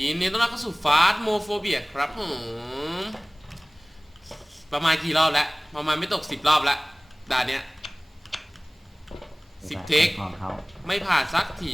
ยินดีต้อนรับเข้าสู่ฟาสโมโฟเบียครับผมประมาณกี่รอบแล้ว ประมาณไม่ตกสิบรอบแล้วด่านเนี้ยสิบเทคของเขาไม่ผ่านสักที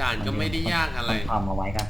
ด่านก็ไม่ได้ยากอะไรทำเอาไว้กัน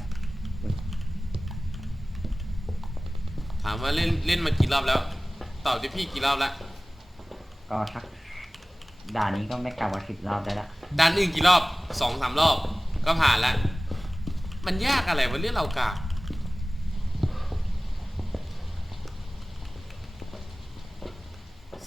ถามว่าเล่นเล่นมากี่รอบแล้วตอบที่พี่กี่รอบแล้วก็สักด่านนี้ก็ไม่กลับว่าสิบรอบได้ละด่านอื่นกี่รอบสองสามรอบ ก็ผ่านแล้วมันยากอะไรวะเรื่องเรากา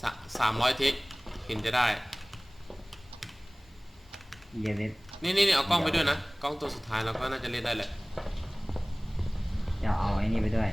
สะสามร้อยเทคเห็นจะได้ เยเว็บนี่นี่นี่เอากล้องไปด้วยนะ กล้องตัวสุดท้ายเราก็น่าจะเล่นได้แหละเดี๋ยวเอาไอ้นี่ไปด้วย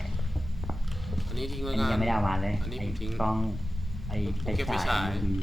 อันนี้ทิ้งอัไว้นกันี้น ยังไม่ได้เอามาเลยอันนี้ไอ้ผมทิ้งกล้องไอ้ไฟเก็บไฟฉายฉายมันดี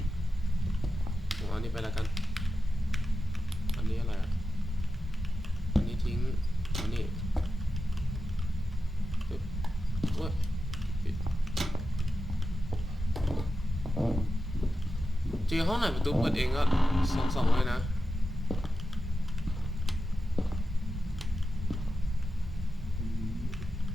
ผมเอาอันนี้ไปแล้วกันอันนี้อะไรอะ อันนี้ทิ้ง อันนี้ปึ๊บโอ๊ยปิด เจอห้องไหนประตูเปิดเองก็สองสองเลยนะ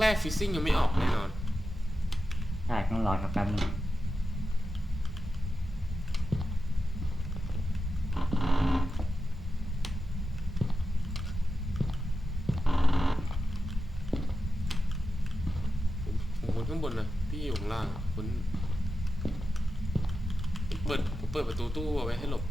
แรกๆฟิซซิ่งยังไม่ออกแน่นอนใช่ต้องรอสักแป๊บนึง ผมคนข้างบนนะ พี่อยู่ข้างล่างคนผมเปิดผมเปิดประ ตูตู้เอาไว้ให้หลบ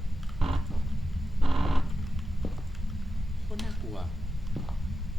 โคตรน่ากลัว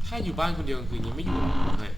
ถ้าอยู่บ้านคนเดียวกลางคืนยังไม่อยู่หรอกบอกให้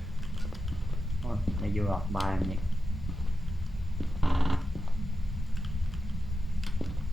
โอ้ยในยูหรอกบานนี่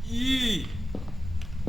อี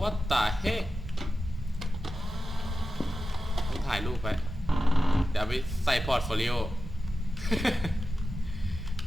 what the heck ต้องถ่ายรูปไป เดี๋ยวเอาไปใส่พอร์ตโฟลิโอ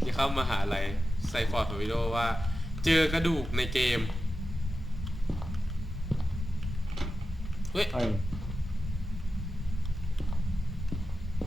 ที่เข้ามาหาอะไรใส่พอร์ตโฟลิโอว่า เจอกระดูกในเกม เฮ้ย เอ้ย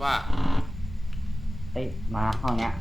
ว่าเอ้ยมาห้องเนี้ย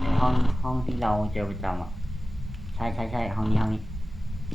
ในห้องห้องที่เราเจอประจำอะ ใช่ใช่ใช่ห้องนี้ห้องนี้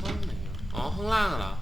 ห้องไหนวะอ๋อห้องล่างเหรอ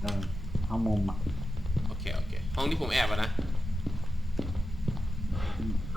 เออห้องมุมอะโอเค โอเค ห้องที่ผมแอบอะนะ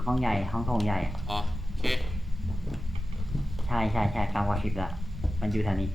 ห้องใหญ่ห้องโถงใหญ่อะอ๋อ โอเคใช่ใช่ใช่กลางวอชิปละมันอยู่แถวนี้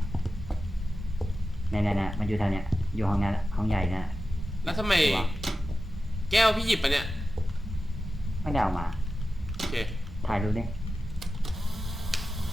เนี่ยเนี่ยเนี่ยมันอยู่แถวเนี้ยอยู่ห้องนั้นห้องใหญ่นะแล้วทำไมว่ะแก้วพี่หยิบปะเนี่ยไม่ได้เอามาโอเคถ่ายรูปดิ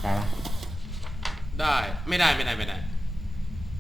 ได้ปะได้ไม่ได้ไม่ได้ไม่ได้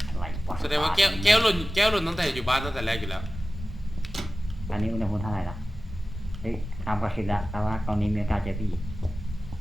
อะไรวะแสดงว่าแก้วแก้วหล่นแก้วหล่นตั้งแต่อยู่บ้านตั้งแต่แรกอยู่แล้วตอนนี้อุณหภูมิเท่าไหร่ละเฮ้ยตามกระชิบละแต่ว่ากล้องนี้มีโอกาสเจอพี่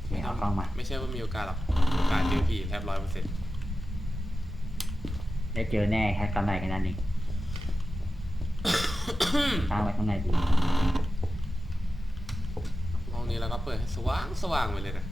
เดี๋ยวเอากล้องมา ไม่ใช่ว่ามีโอกาสหรอกมีโอกาสเจอพี่แทบร้อยเปอร์เซ็นต์ได้เจอแน่แค่กำไรกันนั่นเองตั้งไว้ข้างในดีห้องนี้เราก็เปิดให้สว่างสว่างไปเลยนะ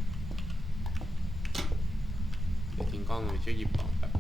เดี๋ยวทิ้งกล้องไปช่วยหยิบของแบบ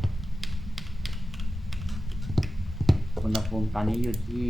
อุณหภูมิตอนนี้อยู่ที่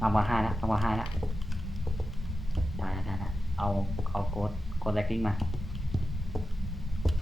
ต่ำกว่าห้าละต่ำกว่าห้าละได้ละได้ละเอาเอาโค้ด โค้ดแรกกิ้งมา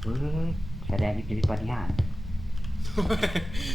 เฮ้ยแสดงอิทธิฤทธิ์ปาฏิหาริย์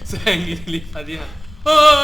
แสดงอิทธิฤทธิ์ปาฏิหาริย์เออ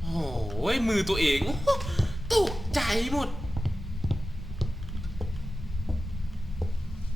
โอ้ยมือตัวเองโอ้โหตกใจหมด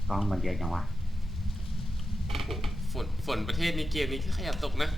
กล้องมันเยอะจังวะโอ้โหฝนฝนประเทศนี้เกมนี้ขยับตกนะ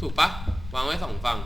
ถูกปะ วางไว้สองฝั่ง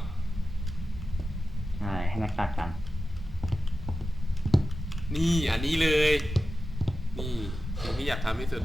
ใช่ให้มันตัดกัน นี่อันนี้เลย นี่สิ่งที่อยากทำที่สุด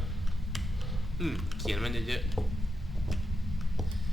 อืมเขียนมันเยอะ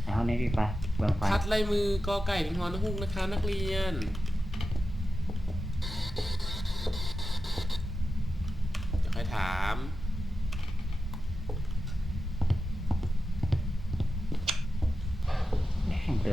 ในห้องนี้พี่ไปเบืองไฟๆคัดลายมือกอไก่ถึงฮอนฮุกนะคะนักเรียนเดี๋ยวค่อยถาม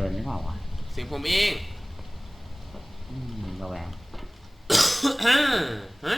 ดินหรือเปล่าวะเสียงผมเองอืมระแวงฮะ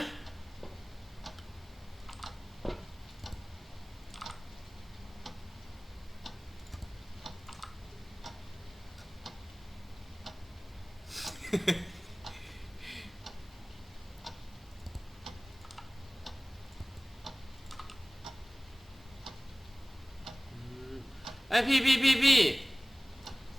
ไอพี่พี่พี่พี่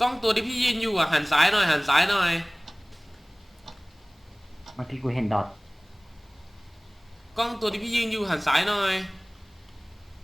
กล้องตัวที่พี่ยืนอยู่อะหันซ้ายหน่อยหันซ้ายหน่อย เมื่อกี้กูเห็นดอทกล้องตัวที่พี่ยืนอยู่หันซ้ายหน่อย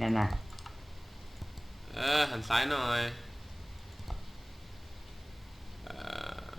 นั่นน่ะเออหันซ้ายหน่อยเออ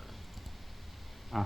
อะ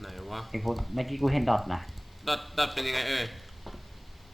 ไหนวะไอ้พวกเมื่อกี้กูเห็นดอทนะดอทดอทเป็นยังไงเอ่ย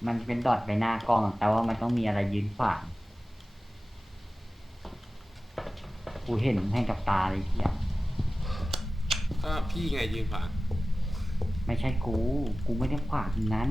มันเป็นดอทไปหน้ากล้องแต่ว่ามันต้องมีอะไรยืนขวาง กูเห็นให้กับตาเลยเฮียก็พี่ไงยืนขวางไม่ใช่กู กูไม่ได้ขวางตรงนั้น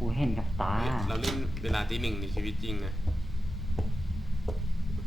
กูเห็นกับตาเฮ้ยเราเล่นเวลาที่หนึ่งในชีวิตจริงนะ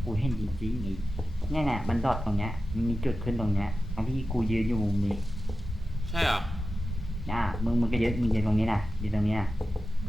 กูเห็นจริงๆไอ้เนี่ยน่ะมันดอทตรงเนี้ย มันมีจุดขึ้นตรงเนี้ยตอนที่กูยืนอยู่มุมนี้ใช่เหรออะมึงมึงก็ยืนมึงยืนตรงนี้นะยืนตรงนี้นะ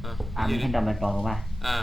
อะอะมึงเห็นดอทมันตรงป่ะอ่า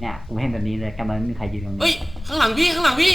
เนี่ยกูเห็นแบบนี้เลยแต่มันไม่มีใครยืนตรงเฮ้นี้ยข้างหลังพี่ข้างหลังพี่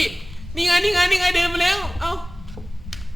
นี่ไงนี่ไงนี่ไงเดินมาแล้ว เอ้า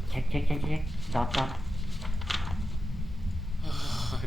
เช็คเช็คเช็คเช็คดอทดอท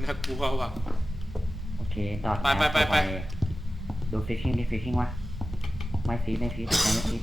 น่ากลัวว่ะ โอเคดอทไปไปไปไป ดูฟิชชิ่งดิฟิชชิ่งวะไม่ฟีดไม่ฟีดไม่ฟีด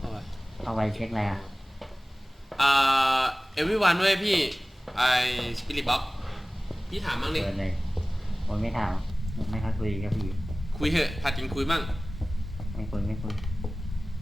เอาไปเอาไว้เช็คอะไรอะอ่าเอวิวันด้วยพี่ไอสปิริตบ็อกพี่ถามบ้างดิเปิดเลยผมไม่ถาม ไม่ค่อยคุยกับพี่คุยเถอะพาจริงคุยบ้างไม่คุยไม่คุย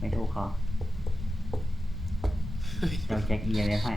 ไม่ถูกคอเราเช็คเอียเลยให้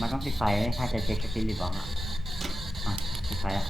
มันต้องปิดไฟเลยถ้าจะเช็คสปิริตบอกอะอะปิดไฟแล้ว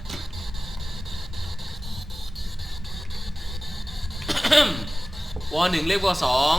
วอหนึ่งเรียกวอสอง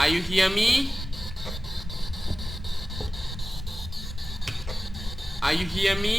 Are you hear me Are you hear me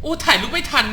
โอ้ถ่ายรูปไม่ทัน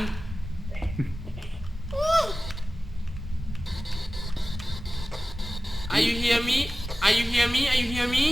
Are you hear me Are you hear me Are you hear me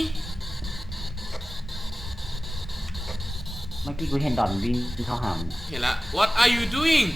เมื่อกี้กูเห็นดอนวิ่งเข้าหามเห็นละ What are you doing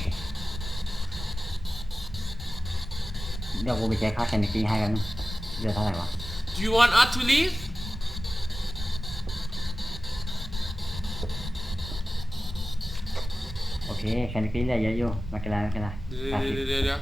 เดี๋ยวกูไปเช็คค่าแคนิตี้ให้กันงเหลือเท่าไหร่วะ Do you want us to leave โอ เคแคนิตี้เหลือเยอะอยู่ไมาเป็นไรไม่เป็นไรเดี๋ยวแปดสิบเดี๋ยวเดี๋ยวเดี๋ยว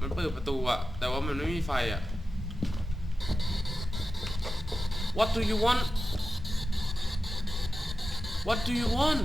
มันเปิดประตูอะแต่ว่ามันไม่มีไฟอะ What do you want What do you want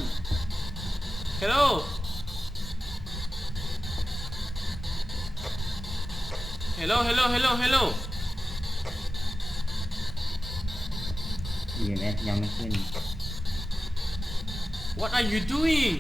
Hello Hello Hello Hello Hello ยีเอสยังไม่ขึ้น What are you doing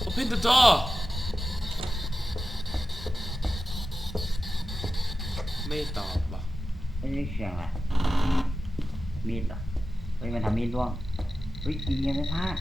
โ Open the door ไม่ตอบว่ะไม่ได้เสียงอะไรมีดเหรอเฮ้ยมันทำมีดร่วงเฮ้ยยีเอไม่พลาด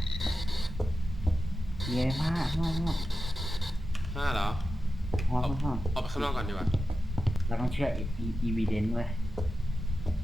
ยีเอไม่พลาดห้องห้องห้าเหรอห้องเอาห้องเอาไปข้างนอกก่อนดีกว่า เราต้องเชื่ออีวีเดนเว้ย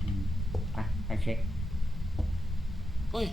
อืมไปไปเช็ค เฮ้ย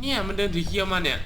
เนี่ยมันเดินถือเคียวมาเนี่ย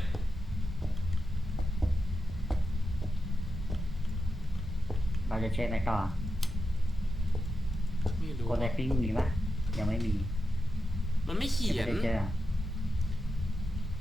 เราจะเช็คอะไรก่อนไม่รู้กดแอคติ้งมีปะยังไม่มีมันไม่เขียยังนไม่ได้เจอ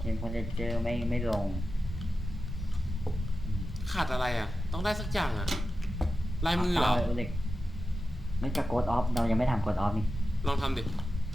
ยังคนจะเจอไม่ไม่ลง ขาดอะไรอะ ต้องได้สักอย่างอะ ลายมือเหรอาเด็กไม่จะกดออฟเรายังไม่ทำกดออฟนี่ลองทำดิ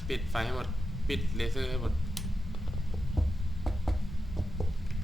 ปิดไฟให้หมด ปิดเลเซอร์ให้หมด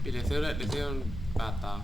ปิดเลเซอร์เลยเลเซอร์มันปาดตา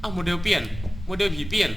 เอ้าโมเดลเปลี่ยน โมเดลผีเปลี่ยน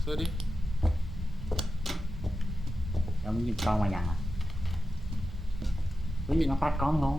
เซอร์ดิ แล้วมันหยิบกล้องมาอย่างอะเฮ้ยมาปัดกล้องลง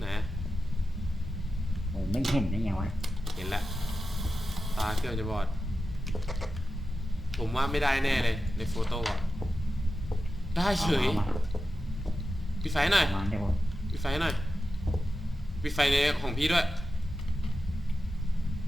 ไหน โอ้ ไม่เห็นได้ยังวะเห็นแล้วตาเกือบจะบอด ผมว่าไม่ได้แน่เลยในโฟโต้อะได้เฉยอามาปิดไฟหน่อย เอามาเดี๋ยวผมปิดไฟหน่อย ปิดไฟในของพี่ด้วย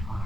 อ่า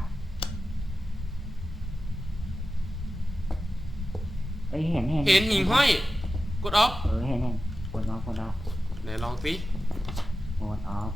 เฮ้ยเห็นเห็นเห็นหิ่งห้อย กดออฟเออเห็นเห็นกดออฟกดออฟไหนลองสิกดออฟ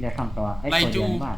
เรียกสองตัวเอ้ยไล่กดจูเดือนว่า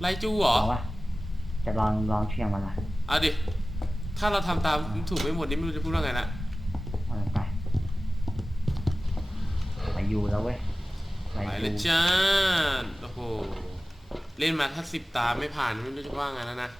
ไลจูเหรอ เอาวะจะลองลองเชื่อมมันละเอาดิ ถ้าเราทำตามถูกไม่หมดนี่ไม่รู้จะพูดว่าไงละเอาไปไปอยู่แล้วเว้ยไปไปอเลยยู่จ้าโอ้โห เล่นมาถ้าสิบตาไม่ผ่านไม่รู้จะว่าไงแล้วนะ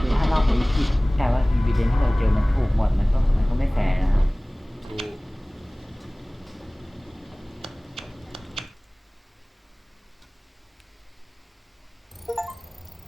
คือถ้าเราไปผิดแต่ว่าอีเวนที่เราเจอมันถูกหมดมันก็มันก็ไม่แฟร์นะครับถูก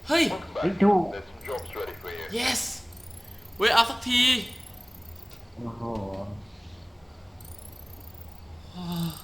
เฮ้ยเฮ้ยถูก There's some jobs ready for you. yes เว้ยเอาสักที โอ้โห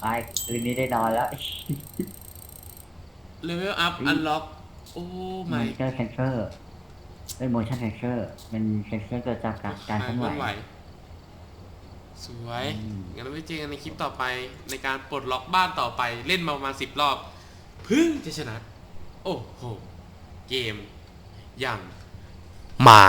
ไปคืนนี้ได้นอนแล้ว เลเวลอัพอันล็อก โอ้มัไม่นเจอเซนเซอร์เป็น motion sensor เป็นเซนเซอร์เกิดจากการการเคลื่อนไหว สวยอืมงั้นเราไปเจอกันในคลิปต่อไป ในการปลดล็อกบ้านต่อไป เล่นมาประมาณสิบรอบเพึ่งจะชนะ โอ้โห เกมอย่างหมา